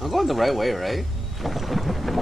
I'm going the right way, right?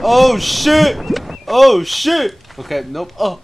Oh shit! Oh shit! Okay, nope. Oh.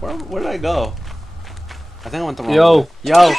Where, where did I go? I think I went the wrong Yo. way. Yo!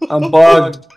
I'm bugged.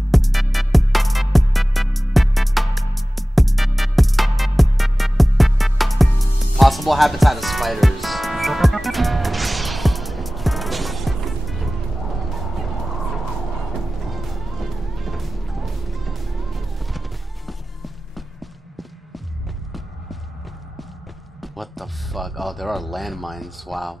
What the fuck? Oh, there are landmines. Wow.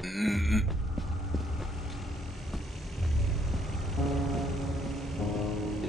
Did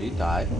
he die?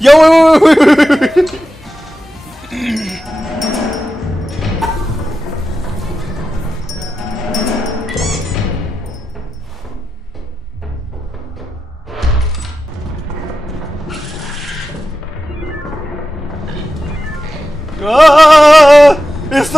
Yo, wait, wait, wait, wait, wait,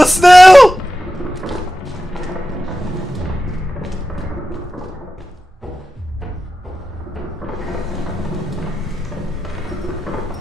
The snail!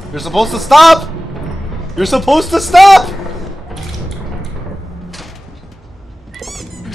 You're supposed to stop! You're supposed to stop!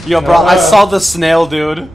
Yo, bro, I saw the snail, dude.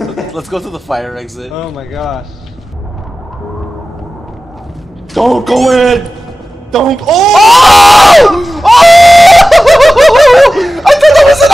Let's go to the fire exit. Oh my gosh. Don't go in! Don't. Oh! Oh! I thought that was an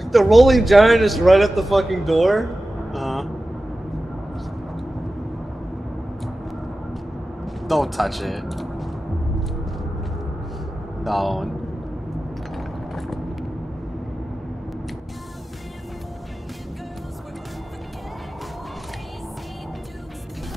item! The rolling giant is right at the fucking door. Uh. Don't touch it. Don't.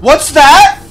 What's that?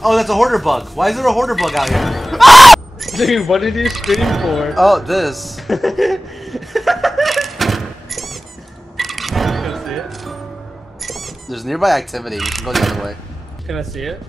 Oh, that's a hoarder bug. Why is there a hoarder bug out here? Dude, what did you scream for? Oh, this. Can I see it? There's nearby activity. We should go the other way. Can I see it?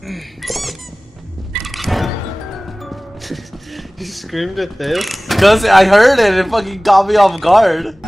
you screamed at this? Cause I heard it and it fucking got me off guard.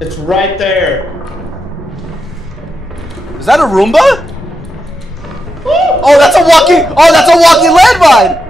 It's right there. Is that a Roomba? Oh, that's a walking. Oh, that's a walking landmine.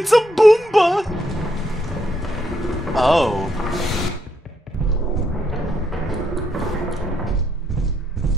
It's a Boomba! Oh.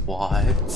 What?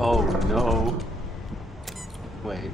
Oh no. Wait.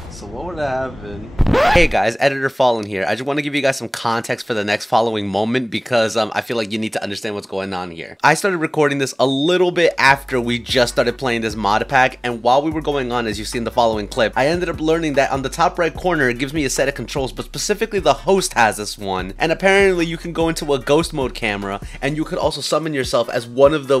So what would happen? Hey guys, Editor Fallen here. I just want to give you guys some context for the next following moment because um, I feel like you need to understand what's going on here. I started recording this a little bit after we just started playing this mod pack and while we were going on as you see in the following clip, I ended up learning that on the top right corner it gives me a set of controls but specifically the host has this one and apparently you can go into a ghost mode camera and you could also summon yourself as one of the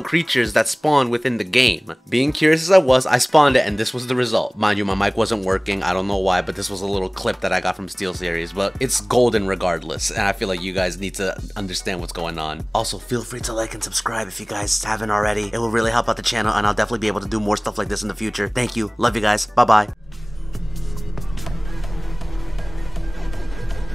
creatures that spawn within the game. Being curious as I was, I spawned it and this was the result. Mind you, my mic wasn't working. I don't know why, but this was a little clip that I got from SteelSeries, but it's golden regardless, and I feel like you guys need to understand what's going on. Also, feel free to like and subscribe if you guys haven't already. It will really help out the channel, and I'll definitely be able to do more stuff like this in the future. Thank you. Love you guys. Bye-bye.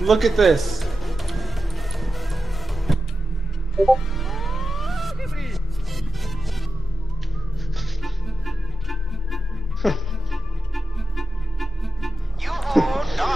Look at this.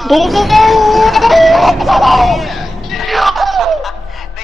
they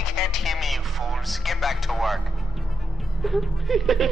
can't hear me, you fools. Get back to work.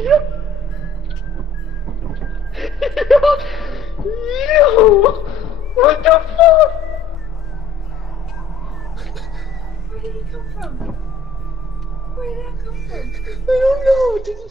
You! What the fuck? Where did he come from? Where did that come from? I don't know. Did you...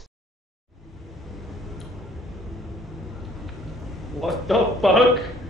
What the fuck?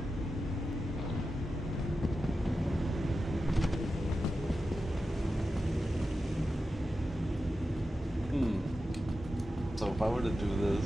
Do this.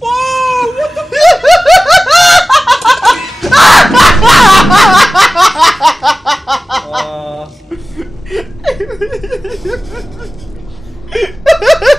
Whoa! What the? Uh,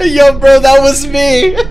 Yo, bro, that was me.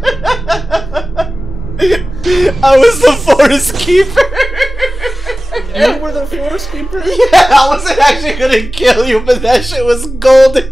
I was the forest keeper. you were the forest keeper? Yeah, I wasn't actually gonna kill you, but that shit was golden.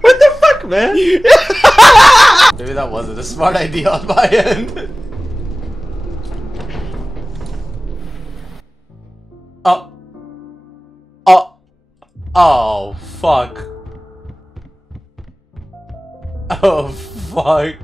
What the fuck, man? Maybe that wasn't a smart idea on my end. Oh. Oh. Oh, fuck. Oh, fuck.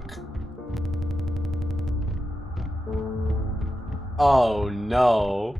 Oh, no.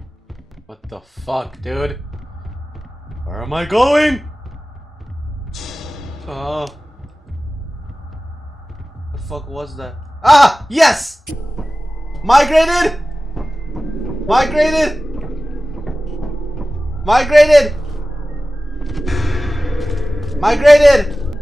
What the fuck, dude? Where am I going? Oh. The fuck was that? Ah! Yes! Migrated! Migrated! Migrated! Migrated!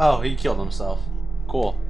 Oh, he killed himself. Cool.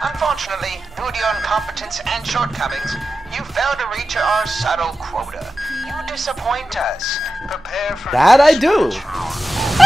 Unfortunately, due to your incompetence and shortcomings, you failed to reach our subtle quota. You disappoint us. Prepare for That I do.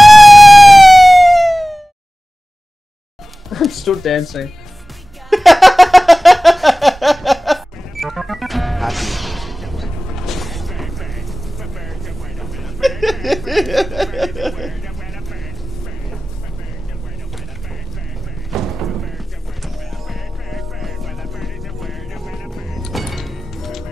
Still dancing.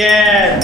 Yeah.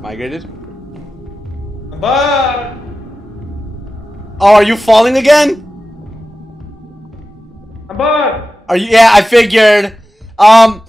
Migrated? But Oh, are you falling again? but Are you? Yeah, I figured. Um,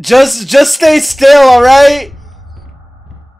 just just stay still, all right.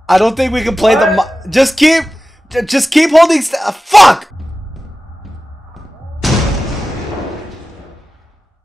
I don't think we can play the. What? mi- Just keep, just keep holding. Uh, fuck.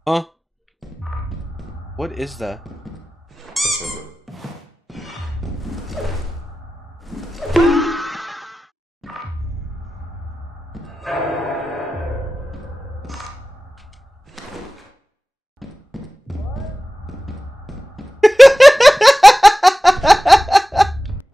Huh? What is that?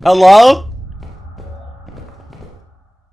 Hello?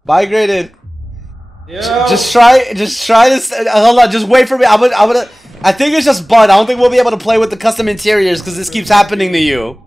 Migrated. yo. Just try, just try this. Hold on, just wait for me. I'm gonna, I'm gonna. I think it's just Bud. I don't think we'll be able to play with the custom interiors because this keeps happening to you.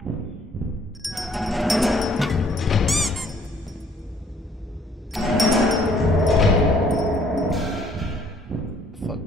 Fuck.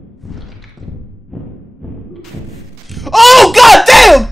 Oh god damn!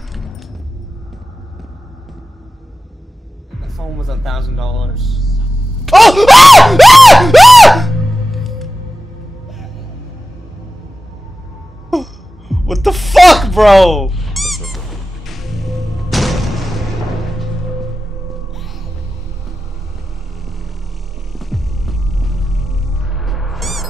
The phone was a thousand dollars. Oh! Ah! Bro?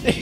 Travel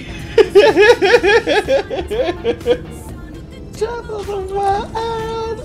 the world,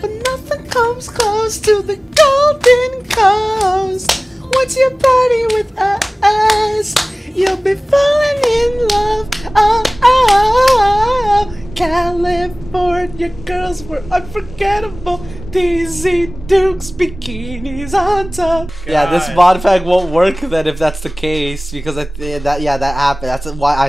but nothing comes close to the golden coast. Once you party with us, you'll be falling in love. Oh, oh, oh. oh. California girls were unforgettable. Daisy Dukes bikinis on top. Yeah, this God. mod pack won't work then if that's the case because I, yeah, that yeah that happened. That's why I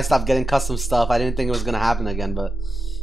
stopped getting custom stuff. I didn't think it was gonna happen again, but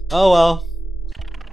oh well.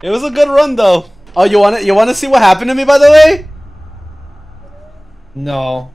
It was a good run though. Oh, you want to you want to see what happened to me by the way? No.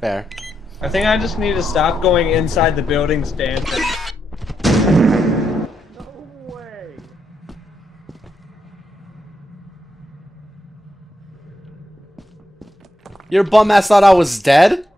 Fair. I think I just need to stop going inside the buildings dancing. Your bum ass thought I was dead.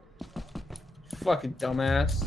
Fucking dumbass.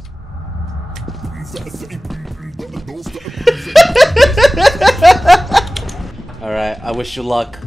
All right. I wish you luck.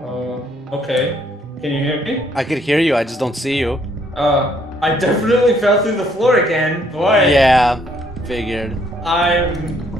Uh, okay. Can you hear me? I could hear you. I just don't see you. Uh, I definitely fell through the floor again, but Yeah. Figured. I'm.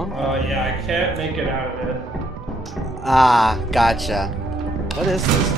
Huh? Uh, yeah, I can't make it out of it. Ah, gotcha. What is this?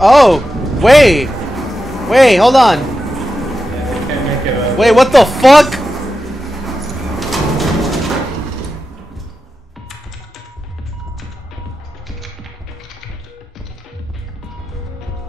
Oh, wait, wait, hold on. Yeah, I can't make it out. Wait, what the fuck?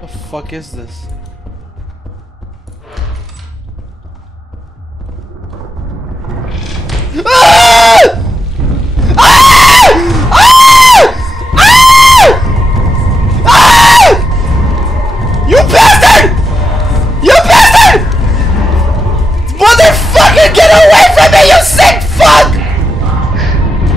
The fuck is this?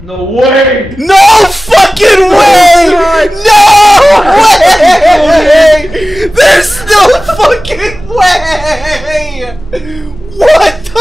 No way! No fucking way! No way! There's no fucking way! What the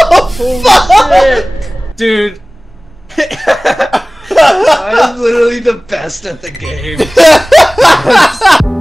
fuck? Dude. I'm literally the best at the game.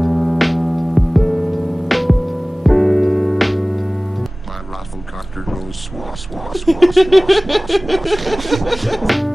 Rafflecopter goes swah swah swah swah swah swah. swah.